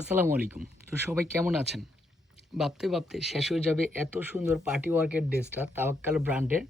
আসসালামু আলাইকুম। তো সবাই কেমন আছেন? ভাবতে ভাবতে শেষ হয়ে যাবে এত সুন্দর পার্টি ওয়ার্কের ড্রেসটা, তাওয়াক্কাল ব্র্যান্ডের।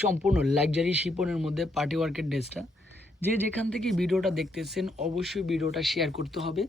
সম্পূর্ণ লাক্সারি শিপনের মধ্যে পার্টি ওয়ার্কের ড্রেসটা। যে যেখান থেকে ভিডিওটা দেখতেছেন, অবশ্যই ভিডিওটা শেয়ার করতে হবে।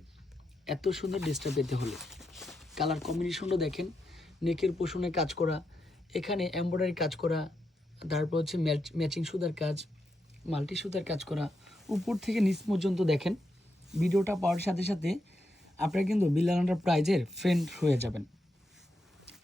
এত সুন্দর ড্রেসটা পেতে হলে। কালার কম্বিনেশনটা দেখেন, নেকের পোষণে কাজ করা, এখানে এমব্রয়ডারি কাজ করা, তারপর হচ্ছে ম্যাচিং সুতার কাজ, মাল্টি সুতার কাজ করা, উপর থেকে নিচ পর্যন্ত দেখেন। ভিডিওটা পাওয়ার সাথে সাথে আপনারা কিন্তু বিল্লানার প্রাইজের ফ্রেন্ড হয়ে যাবেন।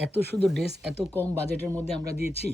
এত সুন্দর ড্রেস এত কম বাজেটের মধ্যে আমরা দিয়েছি।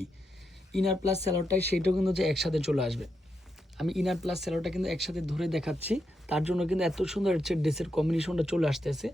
ইনার প্লাস স্যালোডটাই সেইটাও কিন্তু যে একসাথে চলে আসবে। আমি ইনার প্লাস স্যালোডটা কিন্তু একসাথে ধরে দেখাচ্ছি। তার জন্য কিন্তু এত সুন্দর হচ্ছে ড্রেসের কম্বিনেশনটা চলে আসতেছে।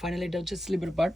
ফাইনালি এটা হচ্ছে স্লিপের পার্ট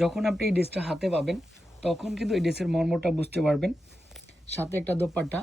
যখন আপনি এই ড্রেসটা হাতে পাবেন, তখন কিন্তু এই ড্রেসের মর্মটা বুঝতে পারবেন। সাথে একটা দোপাট্টা,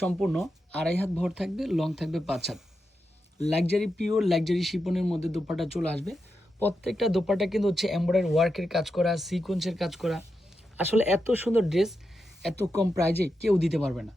সম্পূর্ণ আড়াই হাত ভর থাকবে লং থাকবে পাঁচ হাত। লাক্সারি পিওর লাক্সারি শিপনের মধ্যে দোপাটা চলে আসবে। প্রত্যেকটা দোপাটা কিন্তু হচ্ছে এমব্রয়ডারি ওয়ার্কের কাজ করা সিকোয়েন্সের কাজ করা। আসলে এত সুন্দর ড্রেস এত কম প্রাইজে কেউ দিতে পারবে না।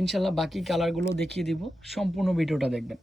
ইনশাল্লাহ বাকি কালারগুলো দেখিয়ে দিব, সম্পূর্ণ ভিডিওটা দেখবেন।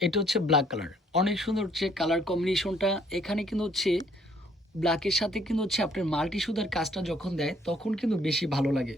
এটা হচ্ছে ব্ল্যাক কালার অনেক সুন্দর হচ্ছে কালার কম্বিনেশনটা এখানে কিন্তু হচ্ছে ব্ল্যাকের সাথে কিন্তু হচ্ছে আপনার মাল্টি সুদার কাজটা যখন দেয়, তখন কিন্তু বেশি ভালো লাগে।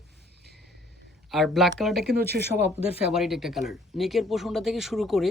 আর ব্ল্যাক কালারটা কিন্তু হচ্ছে সব আপনাদের ফেভারিট একটা কালার নেকের পোষণটা থেকে শুরু করে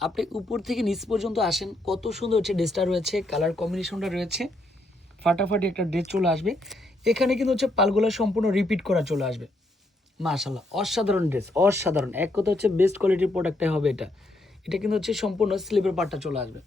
আপনি উপর থেকে নিচ পর্যন্ত আসেন, কত সুন্দর হচ্ছে ড্রেসটা রয়েছে কালার কম্বিনেশনটা রয়েছে, ফাটাফাটি একটা ড্রেস চলে আসবে। এখানে কিন্তু হচ্ছে পালগুলো সম্পূর্ণ রিপিট করা চলে আসবে। মাশাল্লাহ অসাধারণ ড্রেস অসাধারণ। এক কথা হচ্ছে বেস্ট কোয়ালিটির প্রোডাক্টটাই হবে এটা। এটা কিন্তু হচ্ছে সম্পূর্ণ স্লিপের পাটটা চলে আসবে।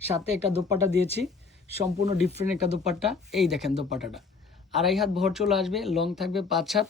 সাথে একটা দোপাট্টা দিয়েছি, সম্পূর্ণ ডিফারেন্ট একটা দোপাট্টা। এই দেখেন দোপাট্টাটা। আড়াই হাত ভর চলে আসবে লং থাকবে পাঁচ হাত।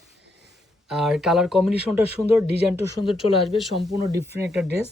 আর কালার কম্বিনেশনটা সুন্দর ডিজাইনটা সুন্দর চলে আসবে, সম্পূর্ণ ডিফারেন্ট একটা ড্রেস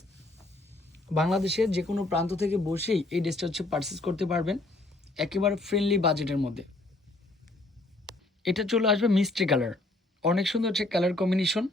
বাংলাদেশের যে কোনো প্রান্ত থেকে বসেই এই ড্রেসটা হচ্ছে পারচেস করতে পারবেন, একেবারে ফ্রেন্ডলি বাজেটের মধ্যে। এটা চলে আসবে মিস্ট্রি কালার অনেক সুন্দর হচ্ছে কালার কম্বিনেশন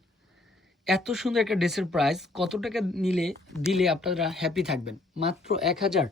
এত সুন্দর একটা ড্রেসের প্রাইস কত টাকা নিলে, দিলে আপনারা হ্যাপি থাকবেন? মাত্র এক হাজার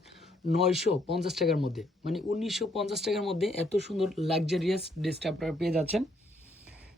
নয়শো পঞ্চাশ টাকার মধ্যে। মানে উনিশশো পঞ্চাশ টাকার মধ্যে এত সুন্দর লাক্সারিয়াস ড্রেসটা আপনারা পেয়ে যাচ্ছেন।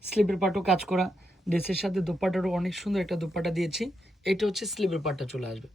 স্লিপের পাটও কাজ করা। ড্রেসের সাথে দোপাটারও অনেক সুন্দর একটা দোপাটা দিয়েছি। এটা হচ্ছে স্লিপের পাটটা চলে আসবে।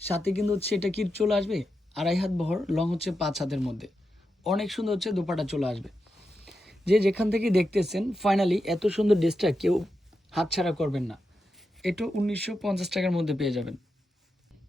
সাথে কিন্তু হচ্ছে এটা কি চলে আসবে? আড়াই হাত বহর লং হচ্ছে পাঁচ হাতের মধ্যে। অনেক সুন্দর হচ্ছে দোপাটা চলে আসবে। যে যেখান থেকে দেখতেছেন ফাইনালি এত সুন্দর ড্রেসটা কেউ হাতছাড়া করবেন না। এটা উনিশশো পঞ্চাশ টাকার মধ্যে পেয়ে যাবেন।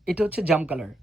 এটা হচ্ছে জাম কালার।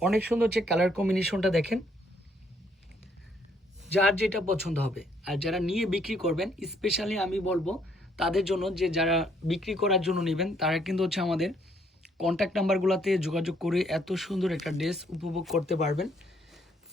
অনেক সুন্দর হচ্ছে কালার কম্বিনেশনটা দেখেন। যার যেটা পছন্দ হবে। আর যারা নিয়ে বিক্রি করবেন স্পেশালি আমি বলব, তাদের জন্য যে যারা বিক্রি করার জন্য নেবেন, তারা কিন্তু হচ্ছে আমাদের কন্ট্যাক্ট নাম্বারগুলোতে যোগাযোগ করে এত সুন্দর একটা ড্রেস উপভোগ করতে পারবেন।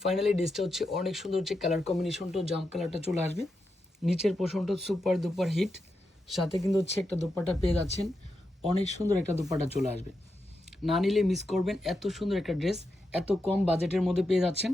ফাইনালি ড্রেসটা হচ্ছে অনেক সুন্দর হচ্ছে কালার কম্বিনেশনটাও জাম কালারটা চলে আসবে। নিচের পোষণটা সুপার দুপার হিট সাথে কিন্তু হচ্ছে একটা দোপাটা পেয়ে যাচ্ছেন। অনেক সুন্দর একটা দোপাটা চলে আসবে। না নিলে মিস করবেন, এত সুন্দর একটা ড্রেস এত কম বাজেটের মধ্যে পেয়ে যাচ্ছেন।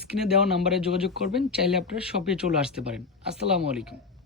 স্ক্রিনে দেওয়া নাম্বারে যোগাযোগ করবেন, চাইলে আপনারা শপে চলে আসতে পারেন। আসসালামু আলাইকুম।